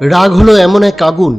রাগ হলো এমন এক আগুন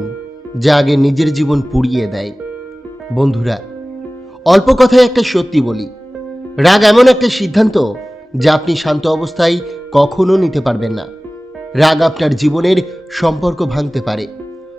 যা আগে নিজের জীবন পুড়িয়ে দেয়। বন্ধুরা, অল্প কথায় একটা সত্যি বলি। রাগ এমন একটা সিদ্ধান্ত যা আপনি শান্ত অবস্থায় কখনো নিতে পারবেন না। রাগ আপনার জীবনের সম্পর্ক ভাঙতে পারে,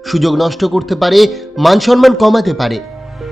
সুযোগ নষ্ট করতে পারে, মান সম্মান কমাতে পারে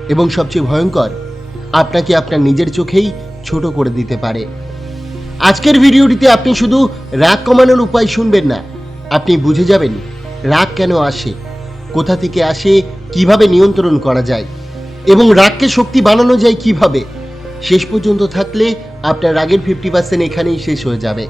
এবং সবচেয়ে ভয়ঙ্কর, আপনাকে আপনার নিজের চোখেই ছোট করে দিতে পারে। আজকের ভিডিওটিতে আপনি শুধু রাগ কমানোর উপায় শুনবেন না, আপনি বুঝে যাবেন রাগ কেন আসে? কোথা থেকে আসে? কীভাবে নিয়ন্ত্রণ করা যায়? এবং রাগকে শক্তি বানানো যায় কীভাবে? শেষ পর্যন্ত থাকলে আপনার রাগের ফিফটি পার্সেন্ট এখানেই শেষ হয়ে যাবে।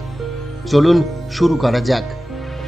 চলুন শুরু করা যাক।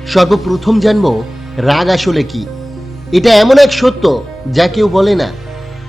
সর্বপ্রথম জানব, রাগ আসলে কি? এটা এমন এক সত্য যা কেউ বলে না।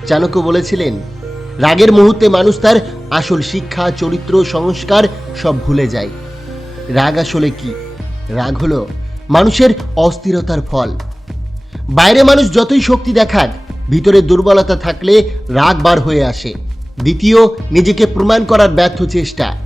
চাণক্য বলেছিলেন, রাগের মুহূর্তে মানুষ তার আসল শিক্ষা, চরিত্র, সংস্কার সব ভুলে যায়। রাগ আসলে কি? রাগ হলো মানুষের অস্থিরতার ফল। বাইরে মানুষ যতই শক্তি দেখাক, ভিতরে দুর্বলতা থাকলে রাগ বার হয়ে আসে। দ্বিতীয়, নিজেকে প্রমাণ করার ব্যর্থ চেষ্টা।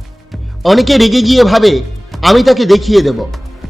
অনেকে রেগে গিয়ে ভাবে, আমি তাকে দেখিয়ে দেব।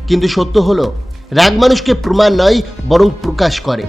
কিন্তু সত্য হলো, রাগ মানুষকে প্রমাণ নয়, বরং প্রকাশ করে।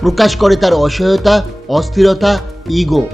প্রকাশ করে তার অসহায়তা, অস্থিরতা, ইগো।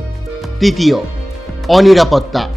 তৃতীয়, অনিরাপত্তা।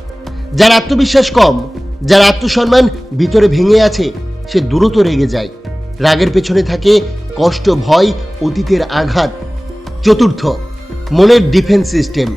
যার আত্মবিশ্বাস কম, যার আত্মসম্মান ভিতরে ভেঙে আছে, সে দ্রুত রেগে যায়। রাগের পেছনে থাকে কষ্ট, ভয়, অতীতের আঘাত। চতুর্থ, মনের ডিফেন্স সিস্টেম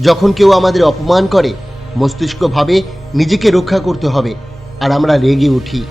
যখন কেউ আমাদের অপমান করে মস্তিষ্ক ভাবে নিজেকে রক্ষা করতে হবে আর আমরা রেগে উঠি।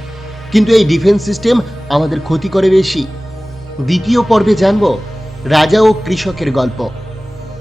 কিন্তু এই ডিফেন্স সিস্টেম আমাদের ক্ষতি করে বেশি। দ্বিতীয় পর্বে জানব রাজা ও কৃষকের গল্প।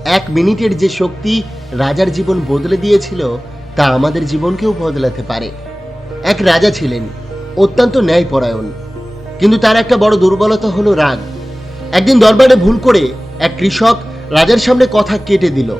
এক মিনিটের যে শক্তি রাজার জীবন বদলে দিয়েছিল, তা আমাদের জীবনকেও বদলাতে পারে। এক রাজা ছিলেন, অত্যন্ত ন্যায়পরায়ণ। কিন্তু তার একটা বড় দুর্বলতা হলো রাগ। একদিন দরবারে ভুল করে এক কৃষক রাজার সামনে কথা কেটে দিল।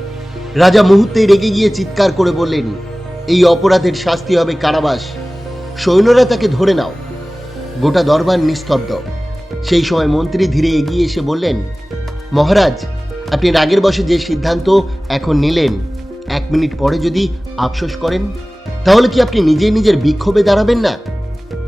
রাজা মুহূর্তেই রেগে গিয়ে চিৎকার করে বললেন, এই অপরাধের শাস্তি হবে কারাবাস। সৈন্যরা তাকে ধরে নাও। গোটা দরবার নিস্তব্ধ। সেই সময় মন্ত্রী ধীরে এগিয়ে এসে বললেন, মহারাজ, আপনি রাগের বসে যে সিদ্ধান্ত এখন নিলেন, এক মিনিট পরে যদি আফসোস করেন, তাহলে কি আপনি নিজেই নিজের বিক্ষোভে দাঁড়াবেন না?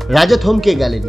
রাজা থমকে গেলেন।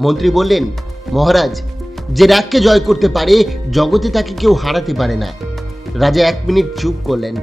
মন্ত্রী বললেন, মহারাজ, যে রাগকে জয় করতে পারে, জগতে তাকে কেউ হারাতে পারে না। রাজা এক মিনিট চুপ করলেন।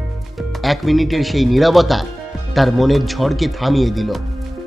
এক মিনিটের সেই নীরবতা তার মনের ঝড়কে থামিয়ে দিল।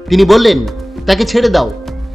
তিনি বললেন, তাকে ছেড়ে দাও।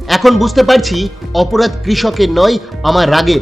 এখন বুঝতে পারছি অপরাধ কৃষকের নয়, আমার রাগের।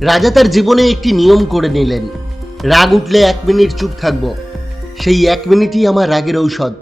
রাজা তার জীবনে একটি নিয়ম করে নিলেন। রাগ উঠলে এক মিনিট চুপ থাকব। সেই এক মিনিটই আমার রাগের ঔষধ।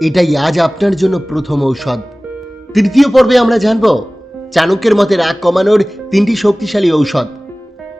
এটাই আজ আপনার জন্য প্রথম ঔষধ। তৃতীয় পর্বে আমরা জানব চাণক্যের মতে রাগ কমানোর তিনটি শক্তিশালী ঔষধ।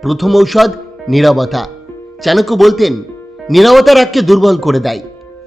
প্রথম ঔষধ নীরবতা। চাণক্য বলতেন, নীরবতা রাগকে দুর্বল করে দেয়।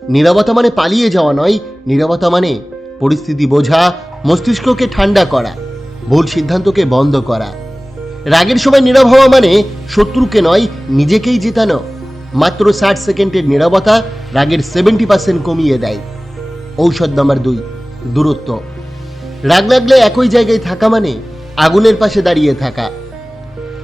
নীরবতা মানে পালিয়ে যাওয়া নয়, নীরবতা মানে পরিস্থিতি বোঝা, মস্তিষ্ককে ঠান্ডা করা, ভুল সিদ্ধান্তকে বন্ধ করা। রাগের সময় নীরব হওয়া মানে শত্রুকে নয়, নিজেকেই জেতানো। মাত্র ষাট সেকেন্ডের নীরবতা রাগের সেভেন্টি পার্সেন্ট কমিয়ে দেয়। ঔষধ নাম্বার দুই, দূরত্ব। রাগ লাগলে একই জায়গায় থাকা মানে আগুনের পাশে দাঁড়িয়ে থাকা।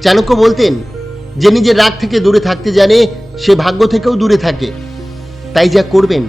চাণক্য বলতেন, যে নিজের রাগ থেকে দূরে থাকতে জানে, সে ভাগ্য থেকেও দূরে থাকে। তাই যা করবেন,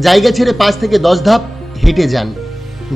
জায়গা ছেড়ে পাঁচ থেকে দশ ধাপ হেঁটে যান।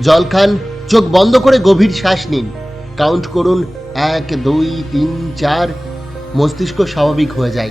জল খান, চোখ বন্ধ করে গভীর শ্বাস নিন। কাউন্ট করুন, এক, দুই, তিন, চার, মস্তিষ্ক স্বাভাবিক হয়ে যায়।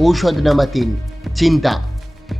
ঔষধ নামা তিন, চিন্তা।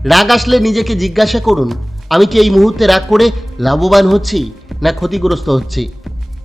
রাগ আসলে নিজেকে জিজ্ঞাসা করুন আমি কি এই মুহূর্তে রাগ করে লাভবান হচ্ছি, না ক্ষতিগ্রস্ত হচ্ছি?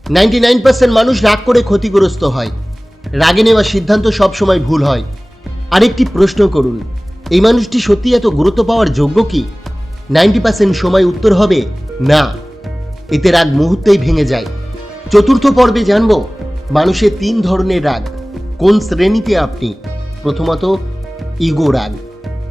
নাইনটি নাইন পার্সেন্ট মানুষ রাগ করে ক্ষতিগ্রস্ত হয়। রাগে নেওয়া সিদ্ধান্ত সবসময় ভুল হয়। আরেকটি প্রশ্ন করুন, এই মানুষটি সত্যি এত গুরুত্ব পাওয়ার যোগ্য কি? নাইনটি পার্সেন্ট সময় উত্তর হবে, না। এতে রাগ মুহূর্তেই ভেঙে যায়। চতুর্থ পর্বে জানব, মানুষের তিন ধরনের রাগ। কোন শ্রেণীতে আপনি? প্রথমত, ইগো রাগ।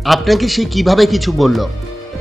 আপনাকে সে কীভাবে কিছু বলল?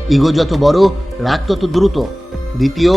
ইগো যত বড়, রাগ তত দ্রুত। দ্বিতীয়,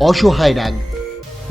অসহায় রাগ।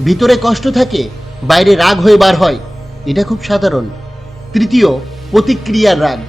ভিতরে কষ্ট থাকে, বাইরে রাগ হয়ে বার হয়। এটা খুব সাধারণ। তৃতীয়, প্রতিক্রিয়ার রাগ।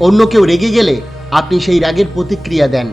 অন্য কেউ রেগে গেলে আপনি সেই রাগের প্রতিক্রিয়া দেন।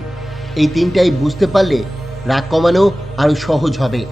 এই তিনটাই বুঝতে পারলে রাগ কমানো আরও সহজ হবে।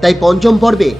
তাই পঞ্চম পর্বে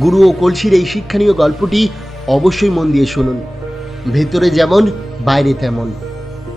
গুরু ও কলসির এই শিক্ষণীয় গল্পটি অবশ্যই মন দিয়ে শুনুন। ভেতরে যেমন, বাইরে তেমন।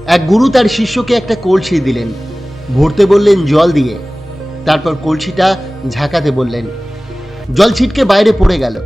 এক গুরু তার শিষ্যকে একটা কলসি দিলেন। ভরতে বললেন জল দিয়ে। তারপর কলসিটা ঝাঁকাতে বললেন, জল ছিটকে বাইরে পড়ে গেল।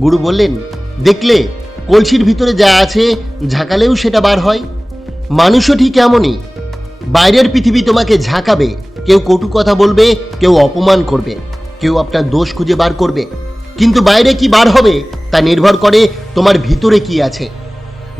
গুরু বললেন, দেখলে, কলসির ভিতরে যা আছে ঝাঁকালেও সেটা বার হয়। মানুষও ঠিক এমনই। বাইরের পৃথিবী তোমাকে ঝাঁকাবে, কেউ কটু কথা বলবে, কেউ অপমান করবে, কেউ আপনার দোষ খুঁজে বার করবে। কিন্তু বাইরে কি বার হবে, তা নির্ভর করে তোমার ভিতরে কি আছে।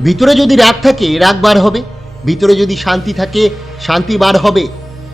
ভিতরে যদি রাগ থাকে, রাগ বার হবে। ভিতরে যদি শান্তি থাকে, শান্তি বার হবে।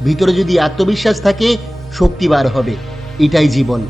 ভিতরে যদি আত্মবিশ্বাস থাকে, শক্তি বার হবে। এটাই জীবন।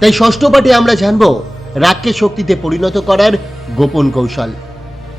তাই ষষ্ঠ পাঠে আমরা জানব, রাগকে শক্তিতে পরিণত করার গোপন কৌশল।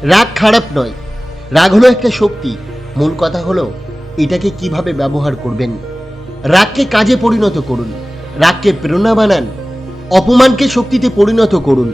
রাগ খারাপ নয়, রাগ হলো একটা শক্তি। মূল কথা হলো, এটাকে কীভাবে ব্যবহার করবেন? রাগকে কাজে পরিণত করুন, রাগকে প্রেরণা বানান, অপমানকে শক্তিতে পরিণত করুন।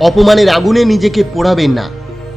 অপমানের আগুনে নিজেকে পোড়াবেন না,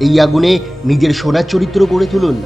এই আগুনে নিজের সোনার চরিত্র গড়ে তুলুন।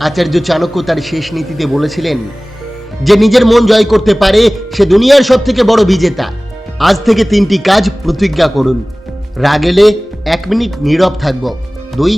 আচার্য চাণক্য তার শেষ নীতিতে বলেছিলেন, যে নিজের মন জয় করতে পারে, সে দুনিয়ার সব থেকে বড় বিজেতা। আজ থেকে তিনটি কাজ প্রতিজ্ঞা করুন। রাগ এলে এক মিনিট নীরব থাকব। দুই,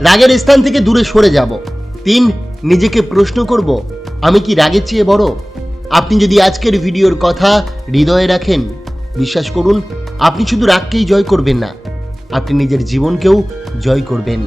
রাগের স্থান থেকে দূরে সরে যাব। তিন, নিজেকে প্রশ্ন করব, আমি কি রাগের চেয়ে বড়? আপনি যদি আজকের ভিডিওর কথা হৃদয়ে রাখেন, বিশ্বাস করুন, আপনি শুধু রাগকেই জয় করবেন না, আপনি নিজের জীবনকেও জয় করবেন।